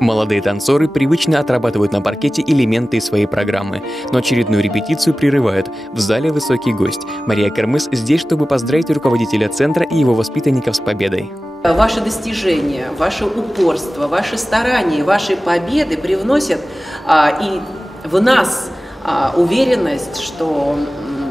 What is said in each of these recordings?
Молодые танцоры привычно отрабатывают на паркете элементы своей программы, но очередную репетицию прерывают. В зале высокий гость. Мария Кармыс здесь, чтобы поздравить руководителя центра и его воспитанников с победой. Ваши достижения, ваше упорство, ваши старания, ваши победы привносят а, и в нас а, уверенность, что м,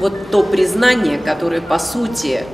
вот то признание, которое по сути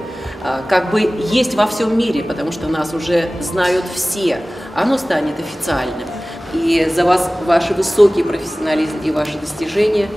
как бы есть во всем мире, потому что нас уже знают все, оно станет официальным. И за вас, ваши высокий профессионализм и ваши достижения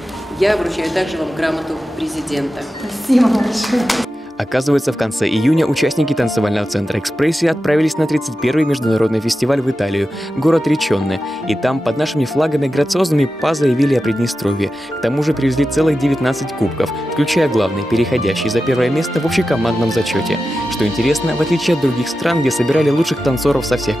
я вручаю также вам грамоту президента. Спасибо большое. Оказывается, в конце июня участники танцевального центра «Экспрессия» отправились на 31-й международный фестиваль в Италию, город Реченны, и там под нашими флагами грациозными па заявили о Приднестровье. К тому же привезли целых 19 кубков, включая главный, переходящий за первое место в общекомандном зачете. Что интересно, в отличие от других стран, где собирали лучших танцоров со всех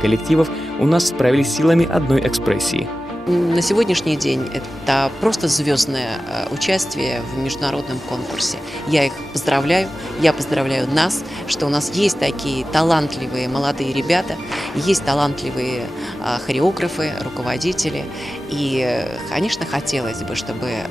коллективов, у нас справились силами одной экспрессии. На сегодняшний день это просто звездное э, участие в международном конкурсе. Я их поздравляю, я поздравляю нас, что у нас есть такие талантливые молодые ребята, есть талантливые э, хореографы, руководители. И, конечно, хотелось бы, чтобы э,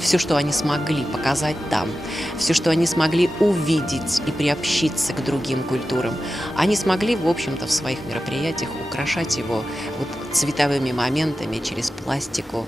все, что они смогли показать там, все, что они смогли увидеть и приобщиться к другим культурам, они смогли, в общем-то, в своих мероприятиях украшать его вот цветовыми моментами через пластику.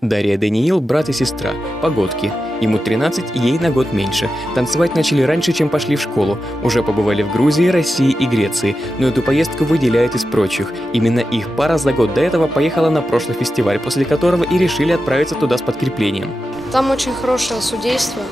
Дарья Даниил – брат и сестра, погодки. Ему 13, ей на год меньше. Танцевать начали раньше, чем пошли в школу. Уже побывали в Грузии, России и Греции. Но эту поездку выделяют из прочих. Именно их пара за год до этого поехала на прошлый фестиваль, после которого и решили отправиться туда с подкреплением. Там очень хорошее судейство,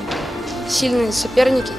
сильные соперники.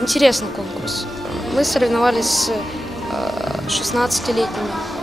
Интересный конкурс. Мы соревновались с 16-летними.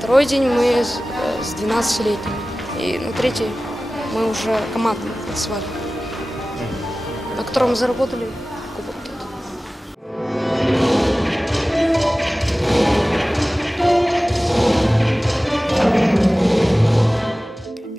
Второй день мы с с 12-летними. И на третий мы уже командно танцевали, на котором заработали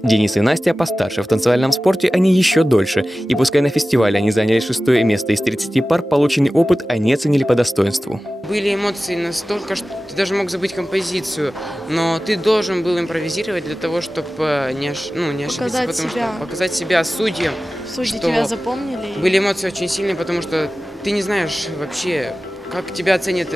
Денис и Настя постарше. В танцевальном спорте они еще дольше. И пускай на фестивале они заняли шестое место из 30 пар, полученный опыт они оценили по достоинству. Были эмоции настолько, что ты даже мог забыть композицию, но ты должен был импровизировать для того, чтобы не, ош- ну, не ошибиться, Показать потому себя. что показать себя судьям. Судьи что тебя запомнили. Были эмоции очень сильные, потому что ты не знаешь вообще, как тебя оценит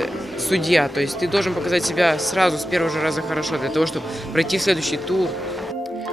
судья. То есть ты должен показать себя сразу, с первого же раза хорошо, для того, чтобы пройти в следующий тур.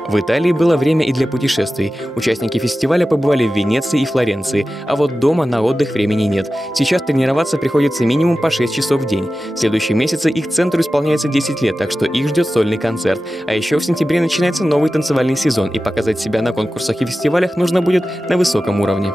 В Италии было время и для путешествий. Участники фестиваля побывали в Венеции и Флоренции, а вот дома на отдых времени нет. Сейчас тренироваться приходится минимум по 6 часов в день. В следующем месяце их центру исполняется 10 лет, так что их ждет сольный концерт. А еще в сентябре начинается новый танцевальный сезон, и показать себя на конкурсах и фестивалях нужно будет на высоком уровне.